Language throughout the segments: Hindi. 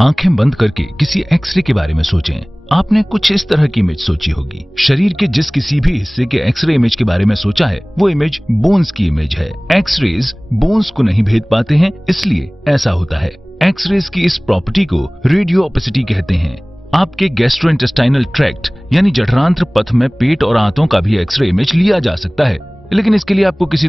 आँखें बंद करके किसी एक्सरे के बारे में सोचें। आपने कुछ इस तरह की इमेज सोची होगी। शरीर के जिस किसी भी हिस्से के एक्सरे इमेज के बारे में सोचा है, वो इमेज बोन्स की इमेज है। एक्सरेज बोन्स को नहीं भेद पाते हैं, इसलिए ऐसा होता है। एक्सरेज की इस प्रॉपर्टी को रेडियो ऑपेसिटी कहते हैं। आपके गैस्ट्रोइंटेस्टाइनल ट्रैक्ट यानी जठरांत्र पथ में पेट और आंतों का भी एक्सरे इमेज लिया जा सकता है। लेकिन इसके लिए आपको किसी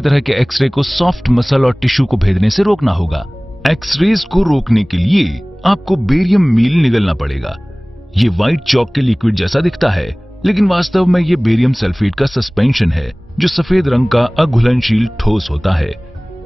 तरह के एक्सरे को सॉफ्ट मसल और टिश्यू को भेदने से रोकना होगा। एक्सरेज को रोकने के लिए आपको बेरियम मील निगलना पड़ेगा। ये व्हाइट चौक के लिक्विड जैसा दिखता है, लेकिन वास्तव में ये बेरियम सल्फेट का सस्पेंशन है, जो सफ़ेद रंग का अघुलनशील ठोस होता है।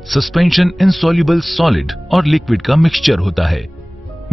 सस्पेंशन इनसॉल्युबल सॉलिड और लिक्विड का मिक्सचर होता है।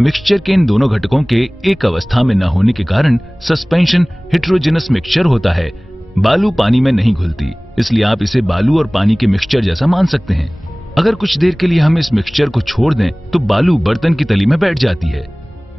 मिक्सचर के इन दोनों घटकों के एक अवस्था में न होने के कारण सस्पेंशन हिट्रोजिनस मिक्सचर होता है। बालू पानी में नहीं घुलती, इसलिए आप इसे बालू और पानी के मिक्सचर जैसा मान सकते हैं। अगर कुछ देर के लिए हम इस मिक्सचर को छोड़ दें तो बालू बर्तन की तली में बैठ जाती है।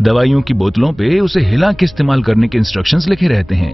दवाइयों की बोतलों पे उसे हिला के इस्तेमाल करने के इंस्ट्रक्शंस लिखे रहते हैं।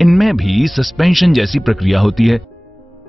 इनमें भी सस्पेंशन जैसी प्रक्रिया होती है।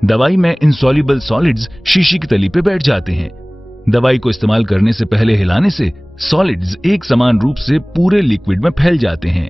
दवाई में इंसॉल्युबल सॉलिड्स शीशी की तली पे बैठ जाते हैं। दवाई को इस्तेमाल करने से पहले हिलाने से सॉलिड्स एक समान रूप से पूरे लिक्विड में फैल जाते हैं।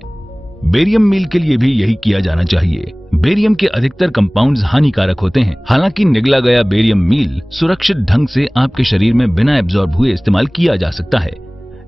बेरियम मील के लिए भी यही किया जाना चाहिए। बेरियम के अधिकतर कंपाउंड्स हानिकारक होते हैं। हालाँकि निगला गया बेरियम मील सुरक्षित ढंग से आपके शरीर में बिना एब्जॉर्ब हुए इस्तेमाल किया जा सकता है।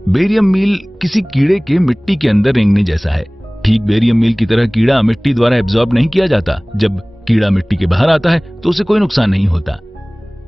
बेरियम मील किसी कीड़े के मिट्टी के अंदर रेंगने जैसा है। ठीक बेरियम मील की तरह कीड़ा मिट्टी द्वारा एब्जॉर्ब नहीं किया जाता। जब कीड़ा मिट्टी के बाहर आता है तो उसे कोई नुकसान नहीं होता।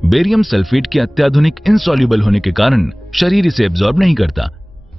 बेरियम सल्फेट के अत्याधुनिक इनसॉल्यूबल होने के कारण शरीर इसे एब्जॉर्ब नहीं करता।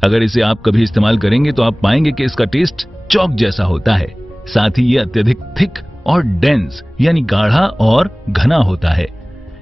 अगर इसे आप कभी इस्तेमाल करेंगे तो आप पाएँगे कि इसका टेस्ट चौक जैसा होता है। साथ ही ये अत्यधिक थिक और डेंस यानी गाढ़ा और घना होता है।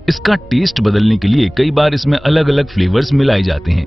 इसका टेस्ट बदलने के लिए कई बार इसमें अलग अलग फ्लेवर्स मिलाए जाते हैं।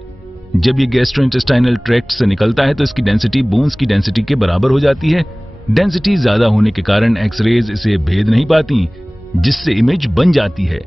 जब ये गैस्ट्रोइंटेस्टाइनल ट्रैक्ट से निकलता है तो इसकी डेंसिटी बोन्स की डेंसिटी के बराबर हो जाती है। डेंसिटी ज़्यादा होने के कारण एक्सरेज इसे भेद नहीं पाती, जिससे इमेज बन जाती है।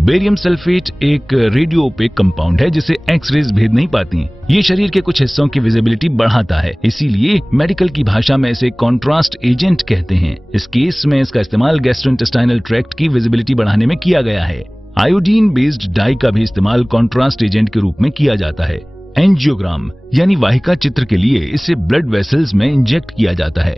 बेरियम सल्फेट एक रेडियो ओपेक कंपाउंड है जिसे एक्सरेज भेद नहीं पाती ये शरीर के कुछ हिस्सों की विजिबिलिटी बढ़ाता है। इसीलिए मेडिकल की भाषा में इसे कॉन्ट्रास्ट एजेंट कहते हैं। इस केस में इसका इस्तेमाल गैस्ट्रोइंटेस्टाइनल ट्रैक्ट की विजिबिलिटी बढ़ाने में किया गया है। आयोडीन बेस्ड डाई का भी इस्तेमाल कॉन्ट्रास्ट एजेंट के रूप में किया जाता है। एंजियोग्राम, यानी वाहिका चित्र के लिए इसे ब्लड वेसल्स में इंजेक्ट किया जाता है।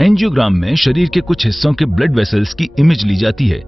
एंजियोग्राम में शरीर के कुछ हिस्सों के ब्लड वेसल्स की इमेज ली जाती है।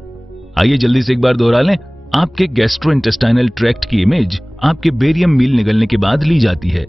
आइए जल्दी से एक बार दोहरा लें। आपके गैस्ट्रोइंटेस्टाइनल ट्रैक्ट की इमेज आपके बेरियम मील निगलने के बाद ली जाती है।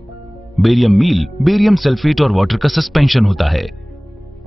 बेरियम मील बेरियम सल्फेट और वाटर का सस्पेंशन होता है।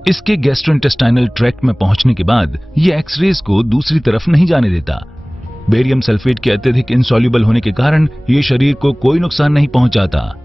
इसके गैस्ट्रोइंटेस्टाइनल ट्रैक्ट में पहुँचने के बाद ये एक्सरेज को दूसरी तरफ़ नहीं जाने देता। बेरियम सल्फेट के अत्यधिक इंसॉल्यूबल होने के कारण ये शरीर को कोई नुकसान नहीं पहुंचाता।